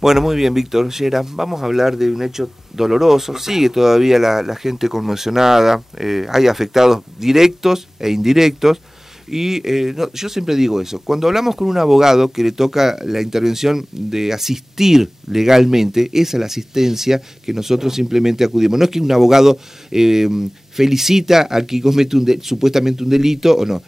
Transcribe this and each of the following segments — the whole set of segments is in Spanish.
Bueno, muy bien, Víctor Llera. Vamos a hablar de un hecho doloroso. Sigue todavía la, gente conmocionada. Eh, hay afectados directos e indirectos. Y eh, yo siempre digo eso. Cuando hablamos con un abogado que le toca la intervención de asistir legalmente, esa es la asistencia que nosotros simplemente acudimos. No es que un abogado eh, felicita a quien comete un supuestamente un delito o no.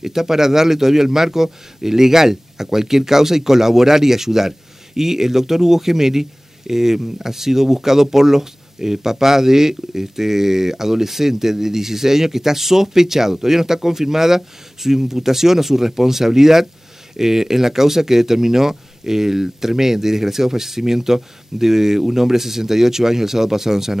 Está para darle todavía el marco legal a cualquier causa y colaborar y ayudar y el doctor Hugo Gemelli eh, ha sido buscado por los eh, papás de este adolescente de 16 años que está sospechado, todavía no está confirmada su imputación o su responsabilidad eh, en la causa que determinó el tremendo y desgraciado fallecimiento de un hombre de 68 años el sábado pasado en San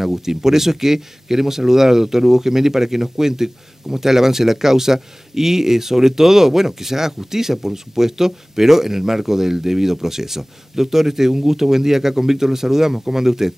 Agustín. Por eso es que queremos saludar al doctor Hugo Gemelli para que nos cuente cómo está el avance de la causa y eh, sobre todo, bueno, que se haga justicia, por supuesto, pero en el marco del debido proceso. Doctor, este, un gusto, buen día acá con Víctor, lo saludamos. ¿Cómo anda usted?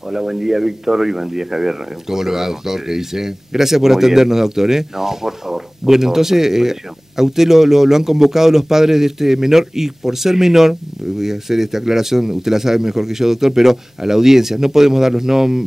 Hola, buen día Víctor y buen día Javier. ¿Cómo le va, doctor? ¿Qué dice? Gracias por atendernos, doctor. ¿eh? No, por favor. bueno, entonces, eh, a usted lo, lo, han convocado los padres de este menor y por ser menor, voy a hacer esta aclaración, usted la sabe mejor que yo, doctor, pero a la audiencia, no podemos dar los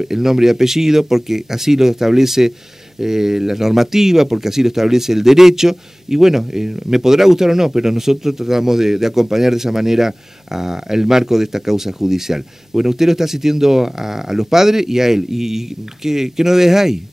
el nombre y apellido porque así lo establece eh, la normativa, porque así lo establece el derecho, y bueno, eh, me podrá gustar o no, pero nosotros tratamos de, acompañar de esa manera al marco de esta causa judicial. Bueno, usted lo está asistiendo a, los padres y a él, ¿y qué, qué novedades hay?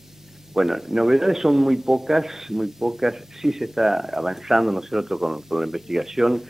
Bueno, novedades son muy pocas, muy pocas, sí se está avanzando, ¿no con, la investigación,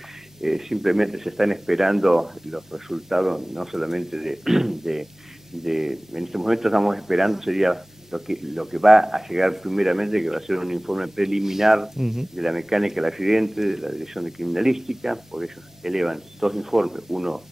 eh, simplemente se están esperando los resultados, no solamente de, de, en este momento estamos esperando, sería lo que, lo que va a llegar primeramente, que va a ser un informe preliminar de la mecánica del accidente, de la Dirección de Criminalística, porque ellos elevan dos informes, uno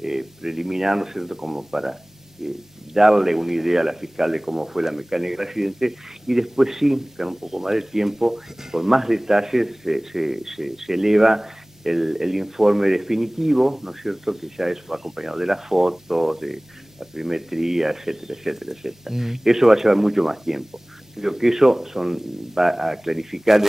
eh, preliminar, ¿no es cierto?, como para eh, darle una idea a la fiscal de cómo fue la mecánica del accidente, y después sí, con un poco más de tiempo, con más detalles, se, se, eleva el, el, informe definitivo, ¿no es cierto?, que ya es acompañado de las fotos, de la perimetría, etcétera, etcétera, etcétera. Mm. Eso va a llevar mucho más tiempo. Creo que eso son, va a clarificar de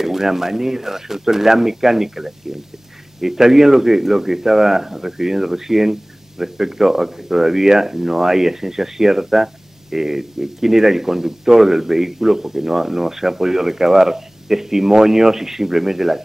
alguna manera, ¿no es cierto?, la mecánica del accidente. Está bien lo que, lo que estaba refiriendo recién respecto a que todavía no hay esencia cierta eh, quién era el conductor del vehículo, porque no, no se ha podido recabar testimonios y simplemente las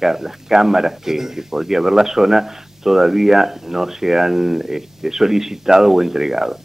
cámaras que, podría ver la zona todavía no se han este, solicitado o entregado.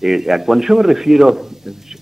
Eh, cuando yo me refiero,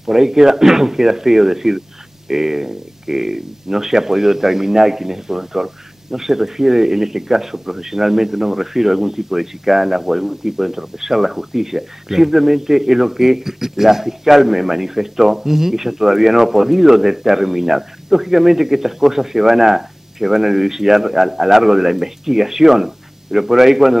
por ahí queda, queda feo decir eh, que no se ha podido determinar quién es el conductor, no se refiere en este caso profesionalmente, no me refiero a algún tipo de chicanas o algún tipo de entorpecer la justicia. Simplemente es lo que la fiscal me manifestó, ella todavía no ha podido determinar. Lógicamente que estas cosas se van a, se van a elucidar a, a largo de la investigación, pero por ahí cuando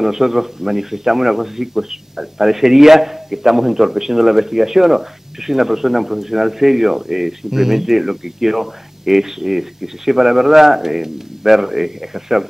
nosotros manifestamos una cosa así, pues parecería que estamos entorpeciendo la investigación. O, yo soy una persona, un profesional serio, eh, simplemente lo que quiero es, que se sepa la verdad, eh, ver, eh, ejercer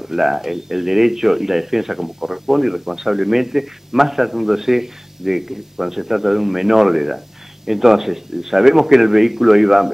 el, derecho y la defensa como corresponde y responsablemente, más tratándose de que cuando se trata de un menor de edad. Entonces, sabemos que en el vehículo iban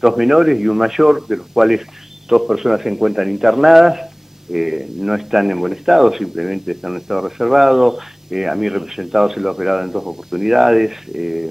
dos menores y un mayor, de los cuales dos personas se encuentran internadas, eh, no están en buen estado, simplemente están en estado reservado. Eh, a mi representado se lo ha operado en dos oportunidades, eh,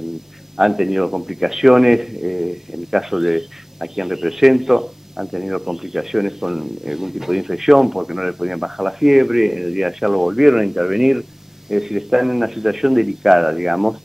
han tenido complicaciones, en el caso de a quien represento, han tenido complicaciones con algún tipo de infección porque no le podían bajar la fiebre, en el día de ayer lo volvieron a intervenir, es decir, están en una situación delicada, digamos,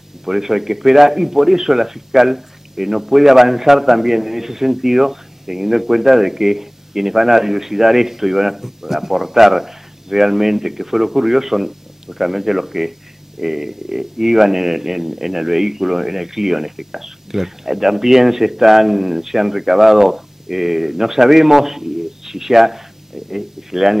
por eso hay que esperar, y por eso la fiscal no puede avanzar también en ese sentido, teniendo en cuenta de que quienes van a dilucidar esto y van a aportar realmente qué fue lo ocurrió son justamente los que eh, iban en el, vehículo, en el Clio en este caso. Eh, también se están, se han recabado, eh, no sabemos si ya se le han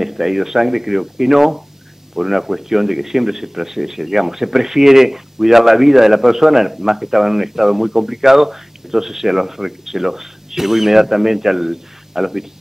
extraído sangre, creo que no, por una cuestión de que siempre se, digamos, se prefiere cuidar la vida de la persona, más que estaba en un estado muy complicado, entonces se los, se los llevó inmediatamente al, al hospital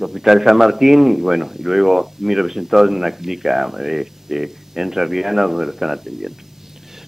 Hospital San Martín y bueno, y luego mi representado en una clínica este, Riana donde lo están atendiendo.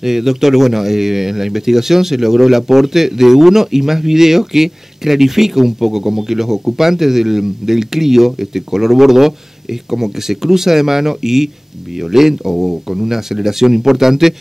Eh, doctor, bueno, eh, en la investigación se logró el aporte de uno y más videos que clarifica un poco, como que los ocupantes del, del Clio, este color bordeaux, es como que se cruza de mano y violento o con una aceleración importante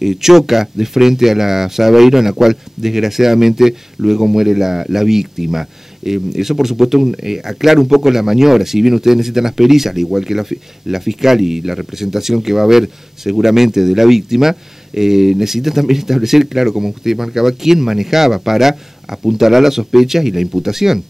eh, choca de frente a la Sabeiro en la cual desgraciadamente luego muere la, la víctima. Eh, eso por supuesto un, eh, aclara un poco la maniobra, si bien ustedes necesitan las pericias, al igual que la, la fiscal y la representación que va a haber seguramente de la víctima, necesitan también establecer, claro, como usted marcaba, quién manejaba para apuntar a las sospechas y la imputación.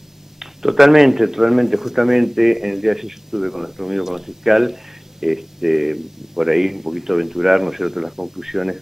Totalmente, totalmente. Justamente en el día de ayer yo estuve con amigo, con la fiscal, este, por ahí un poquito aventurar, ¿no es cierto?, las conclusiones,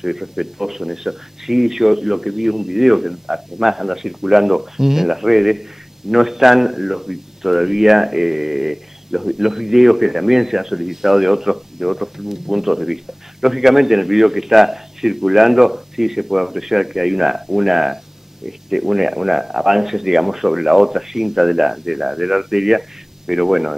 soy respetuoso en eso. Sí, yo lo que vi es un video que además anda circulando uh -huh. en las redes, no están los todavía eh, los, los, videos que también se han solicitado de otros, de otros puntos de vista. Lógicamente en el video que está circulando sí se puede apreciar que hay una, una, este, una, una avances, digamos, sobre la otra cinta de la, de la, de la arteria, pero bueno,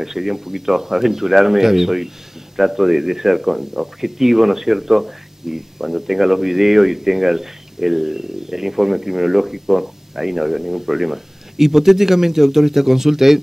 sería un poquito aventurarme, soy trato de, de, ser con, objetivo, ¿no es cierto? Y cuando tenga los videos y tenga el, el, el informe criminológico, ahí no había ningún problema. Hipotéticamente, doctor, esta consulta es,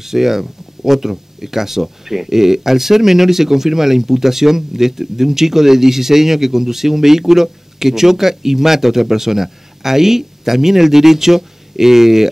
sea otro caso. Sí. Eh, al ser menor y se confirma la imputación de, este, de, un chico de 16 años que conducía un vehículo que choca y mata a otra persona, ahí también el derecho eh,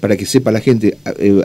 para que sepa la gente, eh,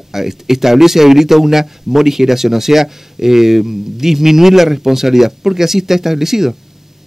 establece y habilita una morigeración, o sea, eh, disminuir la responsabilidad, porque así está establecido.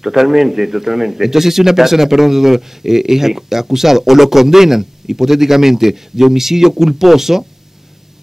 Totalmente, totalmente. Entonces, si una persona, perdón, doctor, eh, es sí. acusado o lo condenan hipotéticamente de homicidio culposo,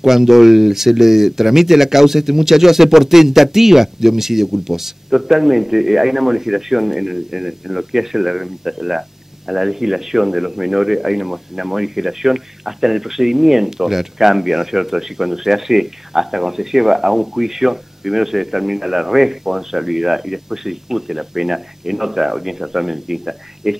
cuando el, se le tramite la causa a este muchacho, hace por tentativa de homicidio culposo. Totalmente. Eh, hay una morigeración en, lo que hace la, la a la legislación de los menores hay una, una morigeración, hasta en el procedimiento claro. cambia, ¿no es cierto? Es decir, cuando se hace, hasta cuando se lleva a un juicio, primero se determina la responsabilidad y después se discute la pena en otra audiencia totalmente distinta. Es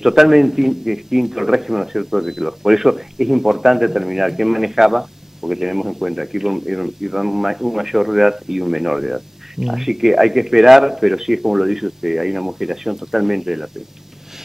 totalmente distinto el régimen, ¿no es cierto? De que los, por eso es importante determinar quién manejaba, porque tenemos en cuenta que iba un, mayor de edad y un menor de edad. Así que hay que esperar, pero sí es como lo dice usted, hay una morigeración totalmente de la pena.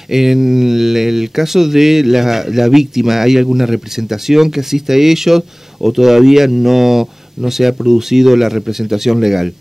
En el caso de la, la, víctima, ¿hay alguna representación que asista a ellos o todavía no, no se ha producido la representación legal?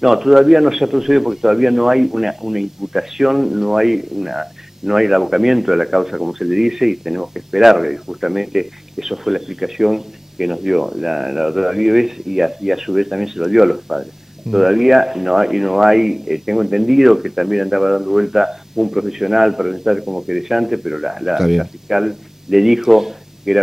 No, todavía no se ha producido porque todavía no hay una, una imputación, no hay una no hay el abocamiento de la causa, como se le dice, y tenemos que esperar. Justamente eso fue la explicación que nos dio la, la doctora Vives y a, y a su vez también se lo dio a los padres. Todavía no hay, no hay eh, tengo entendido que también andaba dando vuelta un profesional para estar como querellante, pero la, la, la, fiscal le dijo que era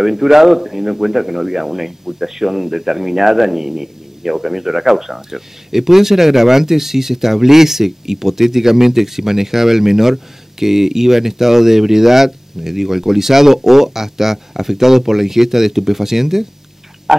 aventurado, teniendo en cuenta que no había una imputación determinada ni, ni, ni abocamiento de la causa, ¿no es cierto? Eh, ¿Pueden ser agravantes si se establece hipotéticamente que si manejaba el menor que iba en estado de ebriedad, eh, digo, alcoholizado o hasta afectado por la ingesta de estupefacientes?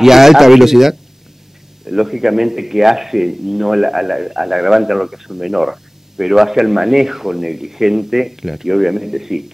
¿Y a alta velocidad? lógicamente que hace no al, al agravante en lo que es un menor, pero hace al manejo negligente claro. y obviamente sí,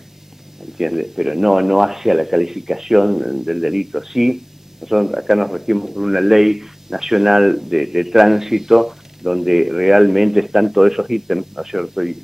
¿entiendes? Pero no, no hace a la calificación del delito. Sí, nosotros acá nos regimos por una ley nacional de, de, tránsito donde realmente están todos esos ítems, ¿no es cierto? Y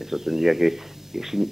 eso tendría que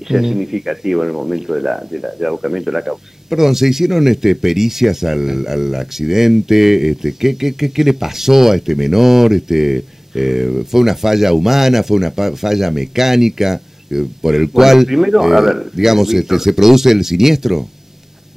ser significativo en el momento de la, de la, del abocamiento de la causa. Perdón, ¿se hicieron este, pericias al, al accidente? Este, ¿qué, qué, qué, qué, le pasó a este menor? Este, eh, ¿Fue una falla humana? ¿Fue una falla mecánica? Eh, por el bueno, cual, primero, eh, a ver, digamos, Víctor, este, se produce el siniestro.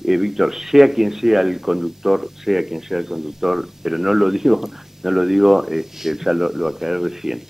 Eh, Víctor, sea quien sea el conductor, sea quien sea el conductor, pero no lo digo, no lo digo, este, ya lo, lo aclaré recién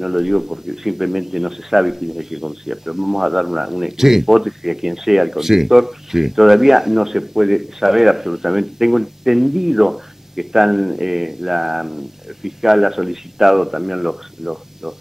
no lo digo porque simplemente no se sabe quién es el que conducía, pero vamos a dar una, una sí. hipótesis a quien sea el conductor. Sí, sí. Todavía no se puede saber absolutamente. Tengo entendido que están, eh, la el fiscal ha solicitado también los, los, los,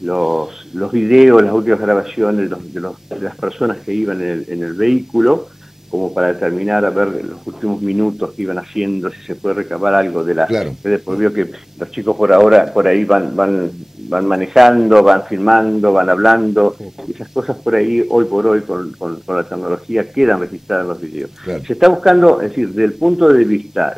los, los videos, las últimas grabaciones de, de, los, de las personas que iban en el, en el vehículo, como para determinar a ver los últimos minutos que iban haciendo, si se puede recabar algo de la... Claro. Después vio que los chicos por ahora, por ahí van, van, van manejando, van filmando, van hablando, esas cosas por ahí, hoy por hoy, con, con, con la tecnología, quedan registradas en los videos. Claro. Se está buscando, es decir, desde el punto de vista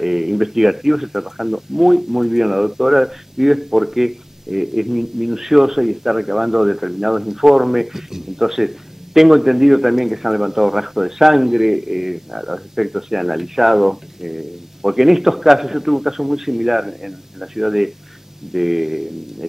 eh, investigativo, se está trabajando muy, muy bien la doctora Vives porque eh, es minuciosa y está recabando determinados informes. Entonces, tengo entendido también que se han levantado rastros de sangre, eh, los efectos se han analizado, eh, porque en estos casos, yo tuve un caso muy similar en, la ciudad de,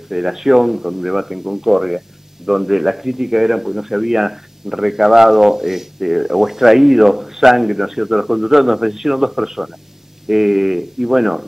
Federación, con un debate en Concordia, donde la crítica era porque no se había recabado este, o extraído sangre, ¿no es cierto?, de los conductores, donde fallecieron dos personas. Eh, y bueno,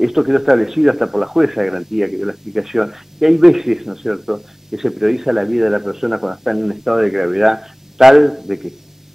esto quedó establecido hasta por la jueza de garantía que dio la explicación, que hay veces, ¿no es cierto?, que se prioriza la vida de la persona cuando está en un estado de gravedad tal de que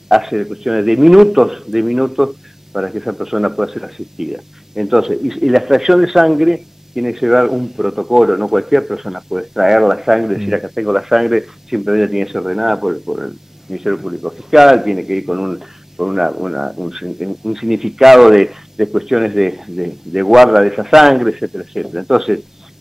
hace cuestiones de minutos, de minutos, para que esa persona pueda ser asistida. Entonces, y, la extracción de sangre tiene que llevar un protocolo, no cualquier persona puede extraer la sangre, decir acá tengo la sangre, simplemente tiene que ser ordenada por, por el Ministerio Público Fiscal, tiene que ir con un con una, un, significado de, cuestiones de, de, guarda de esa sangre, etcétera, etcétera. Entonces,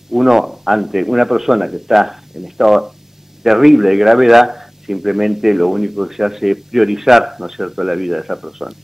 uno ante una persona que está en estado terrible de gravedad, simplemente lo único que se hace es priorizar, ¿no es cierto?, la vida de esa persona.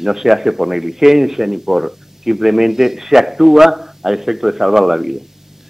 No se hace por negligencia ni por, simplemente se actúa al efecto de salvar la vida.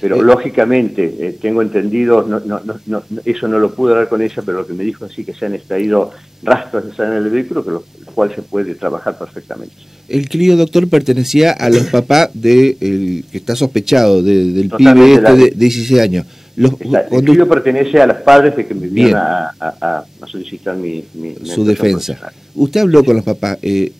Pero eh, lógicamente, eh, tengo entendido, no, no, no, eso no lo pude hablar con ella, pero lo que me dijo así que se han extraído rastros de sangre en el vehículo, que lo, cual se puede trabajar perfectamente. El crío doctor pertenecía a los papás de el, que está sospechado del pibe este de, 16 años. Los, el crío pertenece a los padres de que me vinieron a, solicitar mi, su defensa. Usted habló con los papás. Eh,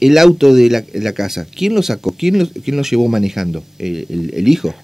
el auto de la, casa, ¿quién lo sacó? ¿Quién lo, quién lo llevó manejando? el hijo?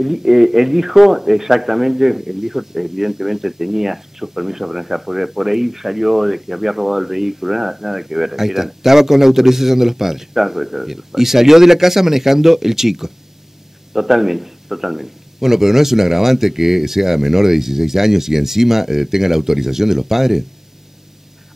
Eh, el, hijo, exactamente, el hijo evidentemente tenía sus permisos para por, por ahí salió de que había robado el vehículo, nada, nada que ver. Ahí está. Estaba con la autorización de los padres. Y salió de la casa manejando el chico. Totalmente, totalmente. Bueno, pero no es un agravante que sea menor de 16 años y encima eh, tenga la autorización de los padres.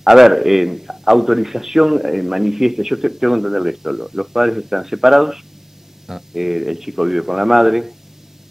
A ver, eh, autorización manifiesta, yo tengo que entender esto, los padres están separados, ah. el chico vive con la madre,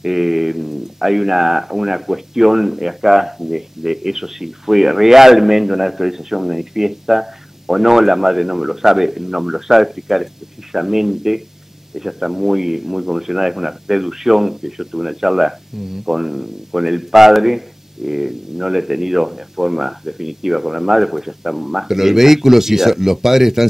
eh, hay una, una cuestión acá de, eso si fue realmente una actualización manifiesta o no, la madre no me lo sabe, no me lo sabe explicar precisamente, ella está muy, muy convencionada, es una deducción, que yo tuve una charla con, con, el padre, eh, no la he tenido de forma definitiva con la madre, pues ya está más... Pero el vehículo, si los padres están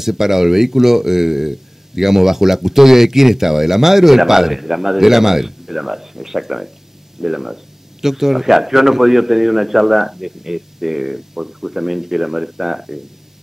separados, el vehículo... Eh digamos, bajo la custodia de quién estaba, de la madre o del padre? de la madre. De la, madre. De la madre, exactamente, de la madre. Doctor. O sea, yo no he podido tener una charla este, porque justamente la madre está eh,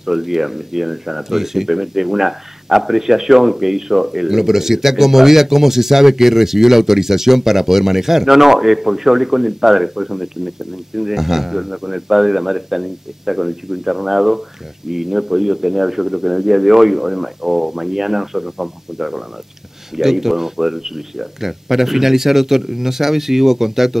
todo el día metida en el sanatorio, simplemente una apreciación que hizo el... Bueno, pero si está conmovida, ¿cómo se sabe que recibió la autorización para poder manejar? No, no, eh, porque yo hablé con el padre, por eso me, me, me con el padre, la madre está, está con el chico internado y no he podido tener, yo creo que en el día de hoy o, mañana nosotros nos vamos a encontrar con la madre. Y ahí podemos poder solicitar. Claro. Para finalizar, doctor, ¿no sabe si hubo contacto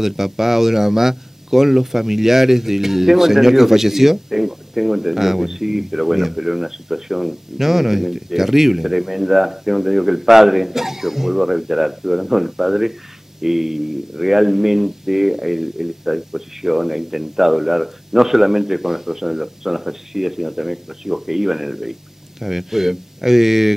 del papá o de la mamá con los familiares del señor que falleció? tengo, tengo, entendido ah, que sí, pero bueno, pero en una situación no, no, terrible. tremenda. Tengo entendido que el padre, yo vuelvo a reiterar, estoy hablando con el padre, y realmente él, está a disposición, ha intentado hablar no solamente con las personas, las personas fallecidas, sino también con los hijos que iban en el vehículo. Está bien. Muy bien. Eh,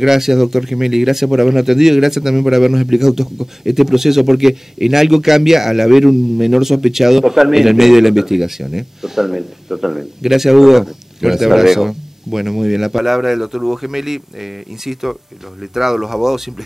gracias, doctor Gemelli. Gracias por habernos atendido y gracias también por habernos explicado este proceso, porque en algo cambia al haber un menor sospechado en el medio de la investigación. ¿eh? Totalmente, totalmente. Gracias, Hugo. Fuerte abrazo. Bueno, muy bien. La palabra del doctor Hugo Gemelli, eh, insisto, los letrados, los abogados siempre